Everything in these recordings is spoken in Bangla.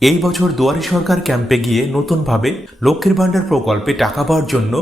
এই বছর দুয়ারে সরকার ক্যাম্পে গিয়ে নতুনভাবে লক্ষ্মীর ভাণ্ডার প্রকল্পে টাকা পাওয়ার জন্য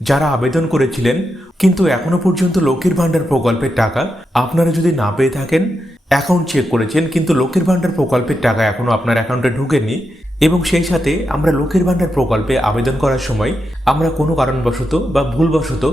যারা আবেদন করেছিলেন, কিন্তু এখনও পর্যন্ত লক্ষ্মীর ভাণ্ডার প্রকল্পের টাকা আপনারা যদি না পেয়ে থাকেন অ্যাকাউন্ট চেক করেছেন, কিন্তু লক্ষ্মীর ভাণ্ডার প্রকল্পের টাকা এখনও আপনার অ্যাকাউন্টে ঢুকেনি এবং সেই সাথে আমরা লক্ষ্মীর ভাণ্ডার প্রকল্পে আবেদন করার সময় আমরা কোনো কারণবশত বা ভুলবশত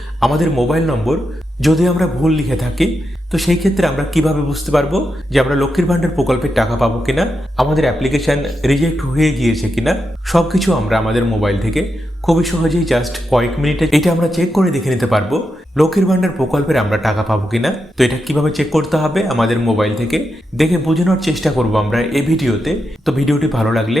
আমাদের মোবাইল নম্বর যদি আমরা ভুল লিখে থাকি তো সেই ক্ষেত্রে আমরা কীভাবে বুঝতে পারব যে আমরা লক্ষ্মীর ভাণ্ডার প্রকল্পের টাকা পাবো কিনা? আমাদের অ্যাপ্লিকেশন রিজেক্ট হয়ে গিয়েছে কিনা? সব কিছু আমরা আমাদের মোবাইল থেকে খুবই সহজেই জাস্ট কয়েক মিনিটে এটা আমরা চেক করে দেখে নিতে পারব। লক্ষ্মীর ভাণ্ডার প্রকল্পের আমরা টাকা পাবো কিনা, তো এটা কীভাবে চেক করতে হবে আমাদের মোবাইল থেকে। দেখে বোঝানোর চেষ্টা করব আমরা এই ভিডিওতে। তো ভিডিওটি ভালো লাগলে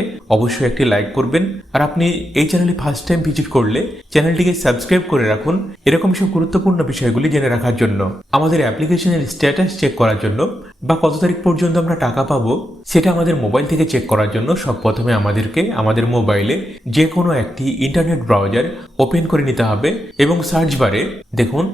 অবশ্যই একটি লাইক করবেন। আর আপনি এই চ্যানেলে ফার্স্ট টাইম ভিজিট করলে চ্যানেলটিকে সাবস্ক্রাইব করে রাখুন। এরকম সব গুরুত্বপূর্ণ বিষয়গুলি জেনে রাখার জন্য, আমাদের অ্যাপ্লিকেশনের স্ট্যাটাস চেক করার জন্য বা কত তারিখ পর্যন্ত আমরা টাকা পাবো, সেটা আমাদের মোবাইল থেকে চেক করার জন্য সব প্রথমে আমাদেরকে আমাদের মোবাইলে যে কোনো একটি ইন্টারনেট ব্রাউজার ওপেন করে নিতে হবে এবং সার্চ বারে দেখুন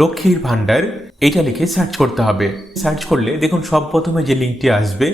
লক্ষ্মীর ভাণ্ডার, এটা লিখে সার্চ করতে হবে। সার্চ করলে দেখুন সব প্রথমে যে লিঙ্কটি আসবে,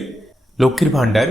লক্ষ্মীর ভাণ্ডার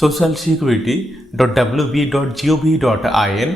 social security dot W B dot G O V dot I N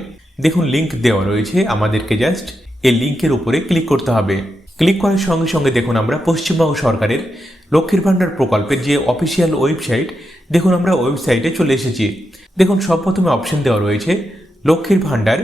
দেখুন লিঙ্ক দেওয়া রয়েছে, আমাদেরকে জাস্ট এই লিঙ্কের উপরে ক্লিক করতে হবে। ক্লিক করার সঙ্গে সঙ্গে দেখুন আমরা পশ্চিমবঙ্গ সরকারের লক্ষ্মীর ভাণ্ডার প্রকল্পের যে অফিসিয়াল ওয়েবসাইট দেখুন আমরা ওয়েবসাইটে চলে এসেছি। দেখুন সব প্রথমে অপশন দেওয়া রয়েছে লক্ষ্মীর ভাণ্ডার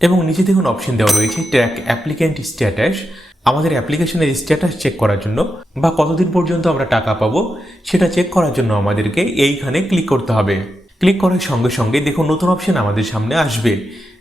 এবং নিচে দেখুন অপশন দেওয়া রয়েছে ট্র্যাক অ্যাপ্লিক্যান্ট স্ট্যাটাস আমাদের অ্যাপ্লিকেশনের স্ট্যাটাস চেক করার জন্য বা কতদিন পর্যন্ত আমরা টাকা পাবো সেটা চেক করার জন্য আমাদেরকে এইখানে ক্লিক করতে হবে। ক্লিক করার সঙ্গে সঙ্গে দেখুন নতুন অপশন আমাদের সামনে আসবে।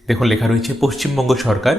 দেখুন লেখা রয়েছে পশ্চিমবঙ্গ সরকার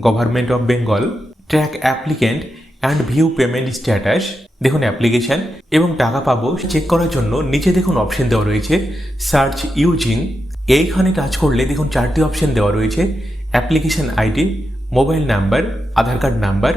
government of Bengal track applicant and view payment status দেখুন অ্যাপ্লিকেশন এবং টাকা পাবো চেক করার জন্য নিচে দেখুন অপশন দেওয়া রয়েছে সার্চ ইউজিং এইখানে টাচ করলে দেখুন চারটি অপশন দেওয়া রয়েছে application ID mobile number Aadhaar card number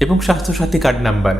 এবং স্বাস্থ্যসাথী কার্ড নাম্বার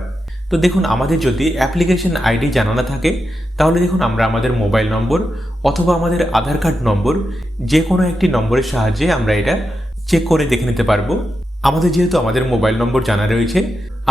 তো দেখুন আমাদের যদি অ্যাপ্লিকেশন আইডি জানা না থাকে, তাহলে দেখুন আমরা আমাদের মোবাইল নম্বর অথবা আমাদের আধার কার্ড নম্বর যে কোনো একটি নম্বরের সাহায্যে আমরা এটা চেক করে দেখে নিতে পারব। আমাদের যেহেতু আমাদের মোবাইল নম্বর জানা রয়েছে,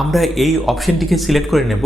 আমরা এই অপশনটিকে সিলেক্ট করে নেব।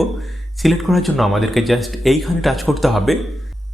সিলেক্ট করার জন্য আমাদেরকে জাস্ট এইখানে টাচ করতে হবে।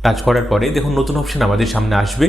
টাচ করার পরে দেখুন নতুন অপশন আমাদের সামনে আসবে।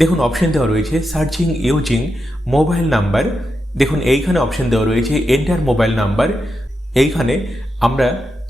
দেখুন অপশন দেওয়া রয়েছে সার্চিং ইউজিং মোবাইল নাম্বার। দেখুন এইখানে অপশন দেওয়া রয়েছে এন্টার মোবাইল নাম্বার। এইখানে আমরা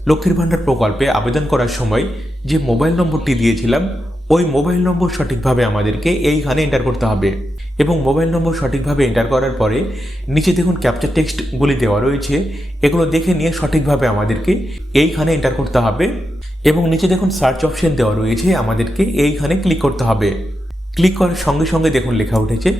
লক্ষ্মীর ভাণ্ডার প্রকল্পে আবেদন করার সময় যে মোবাইল নম্বরটি দিয়েছিলাম ওই মোবাইল নম্বর সঠিকভাবে আমাদেরকে এইখানে এন্টার করতে হবে। এবং মোবাইল নম্বর সঠিকভাবে এন্টার করার পরে নিচে দেখুন ক্যাপচার টেক্সটগুলি দেওয়া রয়েছে। এগুলো দেখে নিয়ে সঠিকভাবে আমাদেরকে এইখানে এন্টার করতে হবে। এবং নিচে দেখুন সার্চ অপশন দেওয়া রয়েছে, আমাদেরকে এইখানে ক্লিক করতে হবে। ক্লিক করার সঙ্গে সঙ্গে দেখুন লেখা উঠেছে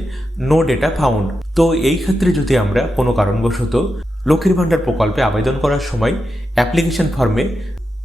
নো ডেটা ফাউন্ড তো এই ক্ষেত্রে যদি আমরা কোনো কারণবশত লক্ষ্মীর ভাণ্ডার প্রকল্পে আবেদন করার সময় অ্যাপ্লিকেশন ফর্মে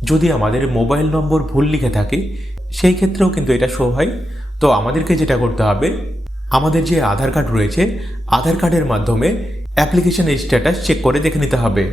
যদি আমাদের মোবাইল নম্বর ভুল লিখে থাকে সেই ক্ষেত্রেও কিন্তু এটা শো হয়। তো আমাদেরকে যেটা করতে হবে, আমাদের যে আধার কার্ড রয়েছে, আধার কার্ডের মাধ্যমে অ্যাপ্লিকেশনের স্ট্যাটাস চেক করে দেখে নিতে হবে।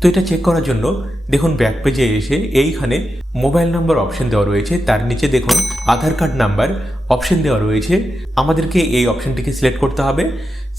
তো এটা চেক করার জন্য দেখুন ব্যাক পেজে এসে এইখানে মোবাইল নাম্বার অপশন দেওয়া রয়েছে। তার নিচে দেখুন আধার কার্ড নাম্বার অপশন দেওয়া রয়েছে। আমাদেরকে এই অপশনটিকে সিলেক্ট করতে হবে।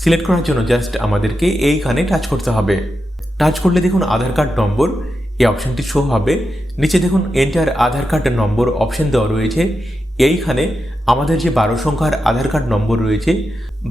সিলেক্ট করার জন্য জাস্ট আমাদেরকে এইখানে টাচ করতে হবে। টাচ করলে দেখুন আধার কার্ড নম্বর এই অপশনটি শো হবে। নিচে দেখুন enter Aadhaar card number option দেওয়া রয়েছে। এইখানে আমাদের যে বারো সংখ্যার আধার কার্ড নম্বর রয়েছে,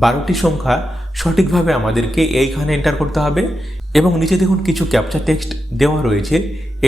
বারোটি সংখ্যা সঠিকভাবে আমাদেরকে এইখানে এন্টার করতে হবে এবং নিচে দেখুন কিছু ক্যাপচার টেক্সট দেওয়া রয়েছে।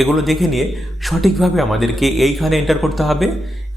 এগুলো দেখে নিয়ে সঠিকভাবে আমাদেরকে এইখানে এন্টার করতে হবে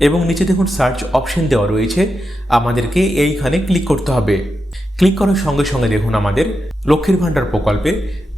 এবং নিচে দেখুন সার্চ অপশন দেওয়া রয়েছে। আমাদেরকে এইখানে ক্লিক করতে হবে। ক্লিক করার সঙ্গে সঙ্গে দেখুন আমাদের লক্ষ্মীর ভাণ্ডার প্রকল্পে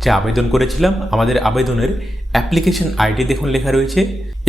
যে আবেদন করেছিলাম, আমাদের আবেদনের অ্যাপ্লিকেশন আইডি দেখুন লেখা রয়েছে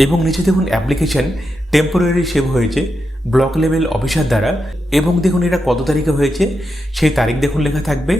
এবং নিচে দেখুন অ্যাপ্লিকেশন টেম্পোরারি সেভ হয়েছে ব্লক লেভেল অফিসার দ্বারা এবং দেখুন এটা কত তারিখে হয়েছে, সেই তারিখ দেখুন লেখা থাকবে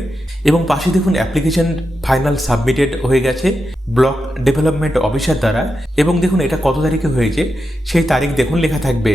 এবং পাশে দেখুন অ্যাপ্লিকেশন ফাইনাল সাবমিটেড হয়ে গেছে ব্লক ডেভেলপমেন্ট অফিসার দ্বারা এবং দেখুন এটা কত তারিখে হয়েছে, সেই তারিখ দেখুন লেখা থাকবে।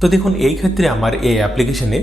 তো দেখুন এই ক্ষেত্রে আমার এই অ্যাপ্লিকেশনে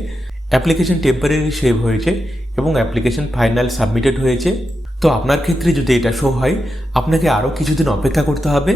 অ্যাপ্লিকেশন টেম্পোরারি সেভ হয়েছে এবং অ্যাপ্লিকেশন ফাইনাল সাবমিটেড হয়েছে। তো আপনার ক্ষেত্রে যদি এটা শো হয়, আপনাকে আরও কিছুদিন অপেক্ষা করতে হবে।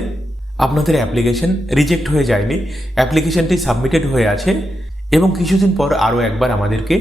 আপনাদের অ্যাপ্লিকেশন রিজেক্ট হয়ে যায়নি অ্যাপ্লিকেশনটি সাবমিটেড হয়ে আছে এবং কিছুদিন পর আরও একবার আমাদেরকে,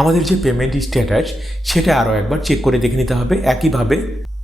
আমাদের যে পেমেন্ট স্ট্যাটাস সেটা আরও একবার চেক করে দেখে নিতে হবে একইভাবে।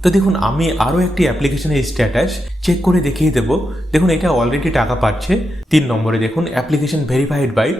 তো দেখুন, আমি আরও একটি অ্যাপ্লিকেশনের স্ট্যাটাস চেক করে দেখিয়ে দেবো। দেখুন, এটা অলরেডি টাকা পাচ্ছে। তিন নম্বরে দেখুন application verified by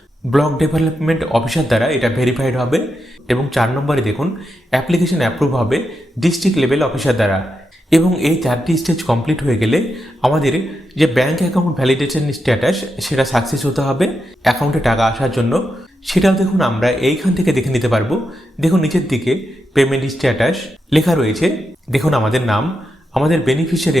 block development officer দ্বারা এটা ভেরিফাইড হবে এবং চার নম্বরে দেখুন অ্যাপ্লিকেশন অ্যাপ্রুভ হবে ডিস্ট্রিক্ট লেভেল অফিসার দ্বারা। এবং এই চারটি স্টেজ কমপ্লিট হয়ে গেলে আমাদের যে ব্যাঙ্ক অ্যাকাউন্ট ভ্যালিডেশন স্ট্যাটাস সেটা সাকসেস হতে হবে অ্যাকাউন্টে টাকা আসার জন্য। সেটাও দেখুন, আমরা এইখান থেকে দেখে নিতে পারব। দেখুন, নিচের দিকে পেমেন্ট স্ট্যাটাস লেখা রয়েছে। দেখুন, আমাদের নাম আমাদের বেনিফিশিয়ারি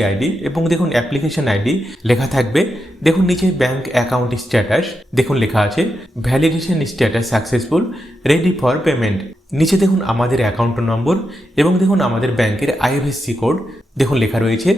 আইডি এবং দেখুন অ্যাপ্লিকেশন আইডি লেখা থাকবে। দেখুন নিচে ব্যাংক অ্যাকাউন্ট স্ট্যাটাস দেখুন লেখা আছে validation status successful ready for payment নিচে দেখুন আমাদের অ্যাকাউন্ট নম্বর এবং দেখুন আমাদের ব্যাংকের আইএফএসসি কোড দেখুন লেখা রয়েছে।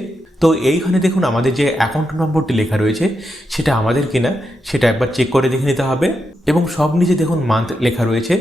তো এইখানে দেখুন আমাদের যে অ্যাকাউন্ট নম্বরটি লেখা রয়েছে, সেটা আমাদের কিনা, সেটা একবার চেক করে দেখে নিতে হবে। এবং সব নিচে দেখুন মান্থ লেখা রয়েছে,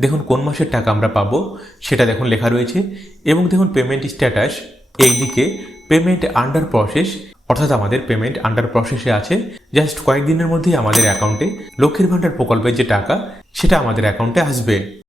দেখুন কোন মাসের টাকা আমরা পাবো, সেটা দেখুন লেখা রয়েছে। এবং দেখুন পেমেন্ট স্ট্যাটাস এইদিকে পেমেন্ট আন্ডার প্রসেস অর্থাৎ আমাদের পেমেন্ট আন্ডার প্রসেসে আছে। জাস্ট কয়েকদিনের মধ্যেই আমাদের অ্যাকাউন্টে লক্ষ্মীর ভাণ্ডার প্রকল্পের যে টাকা, সেটা আমাদের অ্যাকাউন্টে আসবে।